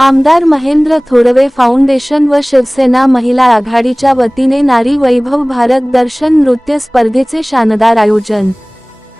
आमदार महेंद्र थोरवे फाउंडेशन व शिवसेना महिला आघाडीच्या वतीने नारी वैभव भारत दर्शन नृत्य स्पर्धेचे शानदार आयोजन.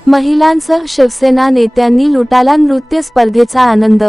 महिलांसह शिवसेना नेत्यांनी लुटाला नृत्य स्पर्धेचा आनंद.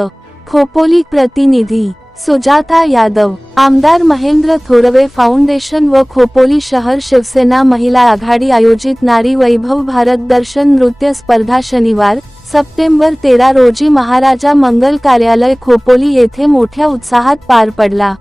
खोपोली प्रतिनिधी सुजाता यादव आमदार महेंद्र थोरवे फाउंडेशन व खोपोली शहर शिवसेना महिला आघाडी आयोजित नारी वैभव भारत दर्शन नृत्य स्पर्धा शनिवार सप्टेंबर तेरा रोजी महाराजा मंगल कार्यालय खोपोली येथे मोठ्या उत्साहात पार पडला.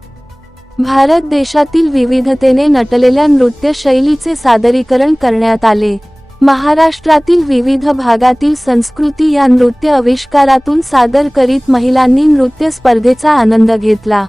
भारत देशातील विविधतेने नटलेल्या नृत्य शैलीचे सादरीकरण करण्यात आले. महाराष्ट्रातील विविध भागातील संस्कृती या नृत्य आविष्कारातून सादर करीत महिलांनी नृत्य स्पर्धेचा आनंद घेतला.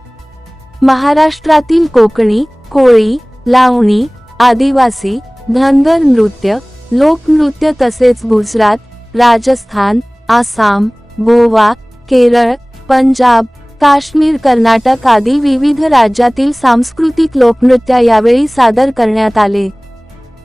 महाराष्ट्रातील कोकणी कोळी लावणी आदिवासी धनगर नृत्य लोकनृत्य तसेच गुजरात राजस्थान आसाम गोवा केरळ पंजाब काश्मीर कर्नाटक आदी विविध राज्यातील सांस्कृतिक लोकनृत्य यावेळी सादर करण्यात आले.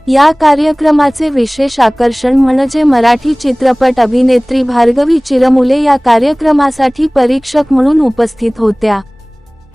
या कार्यक्रमाचे विशेष आकर्षण म्हणजे मराठी चित्रपट अभिनेत्री भार्गवी चिरमुले या कार्यक्रमासाठी परीक्षक म्हणून उपस्थित होत्या.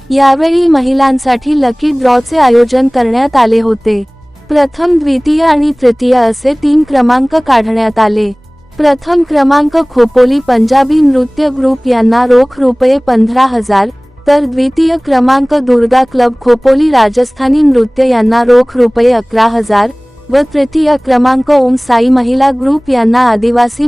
यावेळी महिलांसाठी लकी ड्रॉचे आयोजन करण्यात आले होते. प्रथम द्वितीय आणि तृतीय असे तीन क्रमांक काढण्यात आले. प्रथम क्रमांक खोपोली पंजाबी नृत्य ग्रुप यांना रोख रुपये पंधरा हजार तर द्वितीय क्रमांक दुर्गा क्लब खोपोली राजस्थानी नृत्य यांना रोख रुपये अकरा हजार व तृतीय क्रमांक ओम साई महिला ग्रुप यांना आदिवासी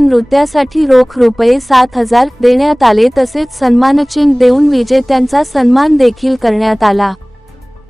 नृत्यासाठी रोख रुपये सात हजार देण्यात आले तसेच सन्मानचिन्ह देऊन विजेत्यांचा सन्मान देखील करण्यात आला.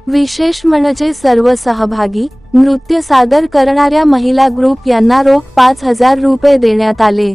विशेष म्हणजे सर्व सहभागी नृत्य सादर करणाऱ्या महिला ग्रुप यांना रोख पाच हजार रुपये देण्यात आले.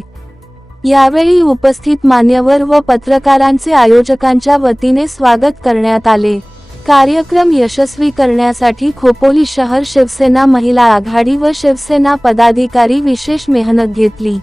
यावेळी उपस्थित मान्यवर व पत्रकारांचे आयोजकांच्या वतीने स्वागत करण्यात आले. कार्यक्रम यशस्वी करण्यासाठी खोपोली शहर शिवसेना महिला आघाडी व शिवसेना पदाधिकारी विशेष मेहनत घेतली.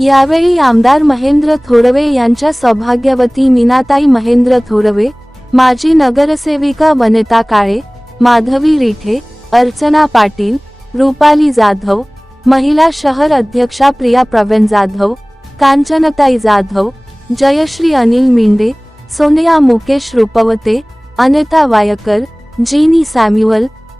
यावेळी आमदार महेंद्र थोरवे यांच्या सौभाग्यवती मीनाताई महेंद्र थोरवे माजी नगरसेविका वनिता काळे माधवी रिठे अर्चना पाटील रुपाली जाधव महिला शहर अध्यक्षा प्रिया प्रवीण जाधव कांचनताई जाधव जयश्री अनिल मिंडे सोनिया मुकेश रुपवते अनिता वायकर जीनी सॅम्युअल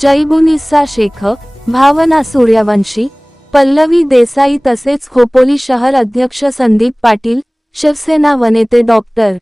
जैबुनिसा शेख भावना सूर्यवंशी पल्लवी देसाई तसेच खोपोली शहर अध्यक्ष संदीप पाटील शिवसेना वनेते डॉक्टर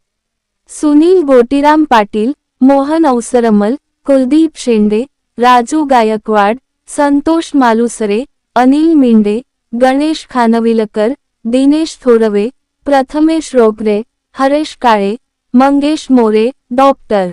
सुनील गोटीराम पाटील मोहन अवसरमल कुलदीप शेंडे राजू गायकवाड संतोष मालुसरे अनिल मिंडे गणेश खानविलकर दिनेश थोरवे प्रथमेश रोगरे हरेश काळे मंगेश मोरे डॉक्टर.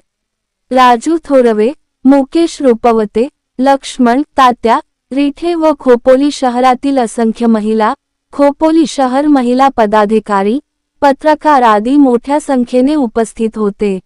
राजू थोरवे मुकेश रूपवते लक्ष्मण तात्या रिठे व खोपोली शहरातील असंख्य महिला खोपोली शहर महिला पदाधिकारी पत्रकार आदी मोठ्या संख्येने उपस्थित होते.